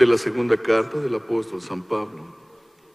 de la segunda carta del apóstol San Pablo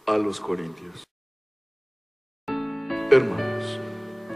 a los Corintios. Hermanos,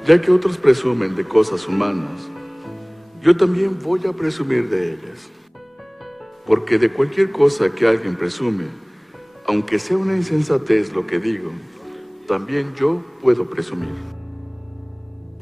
ya que otros presumen de cosas humanas, yo también voy a presumir de ellas. Porque de cualquier cosa que alguien presume, aunque sea una insensatez lo que digo, también yo puedo presumir.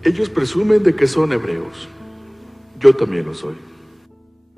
Ellos presumen de que son hebreos, yo también lo soy.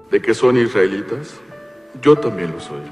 De que son israelitas, yo también lo soy.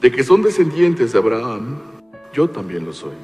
De que son descendientes de Abraham, yo también lo soy.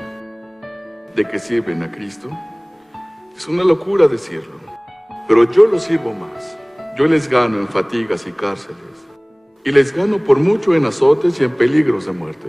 De que sirven a Cristo, es una locura decirlo, pero yo lo sirvo más. Yo les gano en fatigas y cárceles, y les gano por mucho en azotes y en peligros de muerte.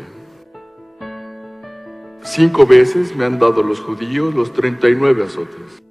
Cinco veces me han dado los judíos los treinta y nueve azotes.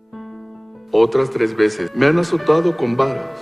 Otras tres veces me han azotado con varas,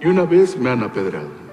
y una vez me han apedrado.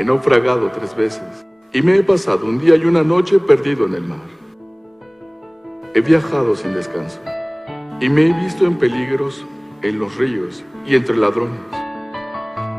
He naufragado tres veces y me he pasado un día y una noche perdido en el mar. He viajado sin descanso y me he visto en peligros en los ríos y entre ladrones.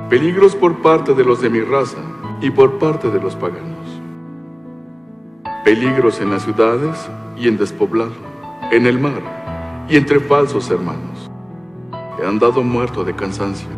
Peligros por parte de los de mi raza y por parte de los paganos. Peligros en las ciudades y en despoblado, en el mar y entre falsos hermanos. He andado muerto de cansancio.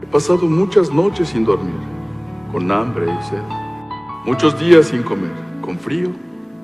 He pasado muchas noches sin dormir con hambre y sed, muchos días sin comer, con frío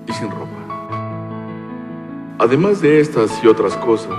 y sin ropa. Además de estas y otras cosas,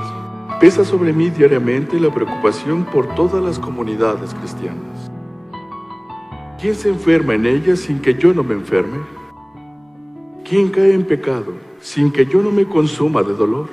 pesa sobre mí diariamente la preocupación por todas las comunidades cristianas. ¿Quién se enferma en ellas sin que yo no me enferme? ¿Quién cae en pecado sin que yo no me consuma de dolor?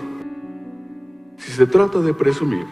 Si se trata de presumir,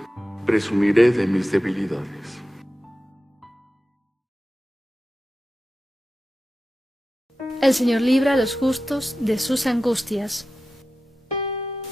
presumiré de mis debilidades. El Señor libra a los justos de sus angustias.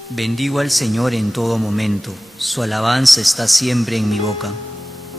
Bendigo al Señor en todo momento, su alabanza está siempre en mi boca.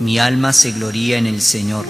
Mi alma se gloría en el Señor,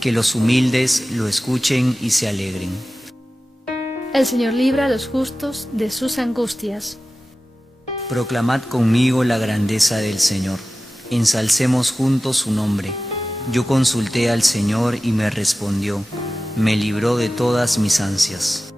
que los humildes lo escuchen y se alegren. El Señor libra a los justos de sus angustias. Proclamad conmigo la grandeza del Señor, ensalcemos juntos su nombre. Yo consulté al Señor y me respondió me libró de todas mis ansias.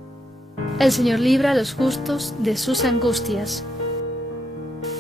El Señor libra a los justos de sus angustias.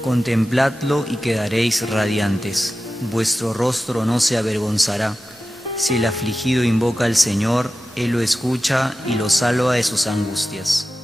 Contempladlo y quedaréis radiantes, vuestro rostro no se avergonzará. Si el afligido invoca al Señor, Él lo escucha y lo salva de sus angustias.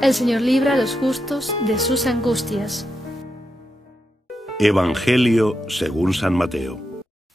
El Señor libra a los justos de sus angustias. Evangelio según San Mateo.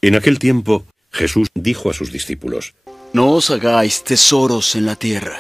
En aquel tiempo Jesús dijo a sus discípulos, no os hagáis tesoros en la tierra,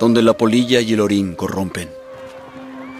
donde la polilla y el orín corrompen,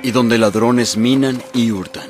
y donde ladrones minan y hurtan,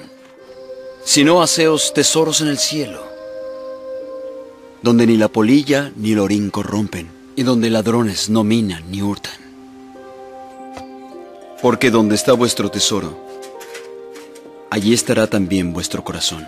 sino haceos tesoros en el cielo, donde ni la polilla ni el orín corrompen, y donde ladrones no minan ni hurtan. Porque donde está vuestro tesoro, allí estará también vuestro corazón.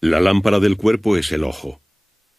La lámpara del cuerpo es el ojo.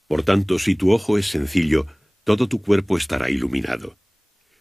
Por tanto, si tu ojo es sencillo, todo tu cuerpo estará iluminado.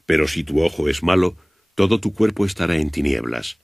Pero si tu ojo es malo, todo tu cuerpo estará en tinieblas.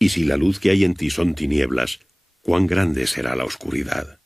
Y si la luz que hay en ti son tinieblas, cuán grande será la oscuridad.